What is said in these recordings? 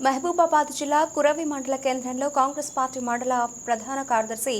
మహబూబాబాద్ జిల్లా కురవి మండల కేంద్రంలో కాంగ్రెస్ పార్టీ మండల ప్రధాన కార్యదర్శి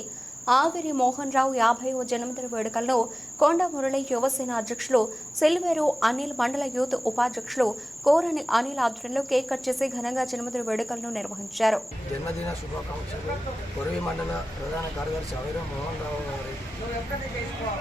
ఆవిరి మోహన్ రావు యాభైవ జన్మదిన వేడుకల్లో కొండ మురళి యువసేన అధ్యక్షులు సిల్వేరు అనిల్ మండల యూత్ ఉపాధ్యక్షులు కోరని అనిల్ ఆధ్వర్యంలో కేక్ కట్ చేసి ఘనంగా జన్మదిన వేడుకలను నిర్వహించారు. జన్మదిన శుభాకాంక్షలు. కొరవి మండల ప్రధాన కార్యదర్శి ఆవిరి మోహన్ రావు గారి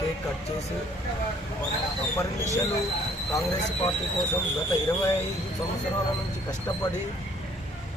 కేక్ కట్ చేసి మన కాంగ్రెస్ పార్టీ కోసం గత ఇరవై ఐదు సంవత్సరాల నుంచి కష్టపడి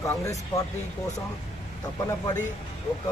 కాంగ్రెస్ పార్టీ కోసం తపనపడి ఒక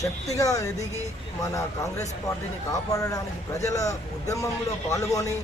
శక్తిగా ఎదిగి మన కాంగ్రెస్ పార్టీని కాపాడడానికి ప్రజల ఉద్యమంలో పాల్గొని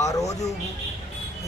ఆ రోజు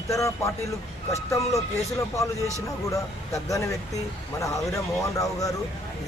ఇతర పార్టీలు కష్టంలో కేసుల పాలు చేసినా కూడా తగ్గని వ్యక్తి మన హవిర మోహన్ రావు గారు.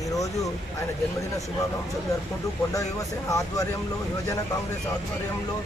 ఈరోజు ఆయన జన్మదిన శుభాకాంక్షలు జరుపుకుంటూ కొండ యువసేన ఆధ్వర్యంలో యువజన కాంగ్రెస్ ఆధ్వర్యంలో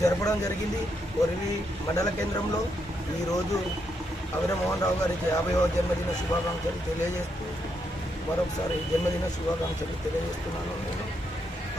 జరపడం జరిగింది. కొరివి మండల కేంద్రంలో ఈరోజు హవిర మోహన్ రావు గారికి యాభైవ జన్మదిన శుభాకాంక్షలు తెలియజేస్తూ మరొకసారి జన్మదిన శుభాకాంక్షలు తెలియజేస్తున్నాను నేను.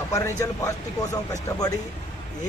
అపరిణించలు పార్టీ కోసం కష్టపడి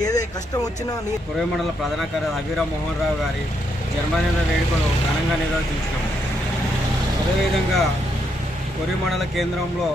ఏదే కష్టం వచ్చినా నీ కురవి మండల ప్రధాన కార్యదర్శి అభిరామ్ మోహన్ రావు గారి జన్మదిన వేడుకలు ఘనంగా నిర్వహించినాము అదేవిధంగా కురవి మండల కేంద్రంలో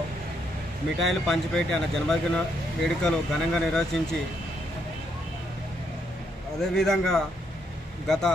మిఠాయిలు పంచిపెట్టి ఆయన జన్మదిన వేడుకలు ఘనంగా నిర్వహించి అదేవిధంగా గత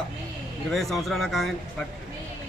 ఇరవై సంవత్సరాల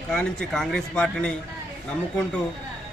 కానించి కాంగ్రెస్ పార్టీని నమ్ముకుంటూ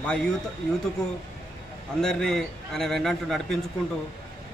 మా యూత్ యూత్కు అందరినీ ఆయన వెన్నంటూ నడిపించుకుంటూ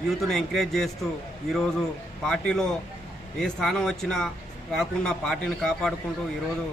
యూత్ని ఎంకరేజ్ చేస్తూ ఈరోజు పార్టీలో ఏ స్థానం వచ్చినా రాకుండా పార్టీని కాపాడుకుంటూ ఈరోజు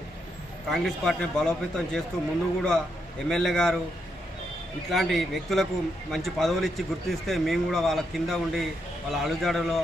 కాంగ్రెస్ పార్టీని బలోపేతం చేస్తూ ముందు కూడా ఎమ్మెల్యే గారు ఇట్లాంటి వ్యక్తులకు మంచి పదవులు ఇచ్చి గుర్తిస్తే మేము కూడా వాళ్ళ కింద ఉండి వాళ్ళ అడుగుజాడలో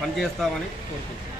పనిచేస్తామని కోరుకుంటున్నాం.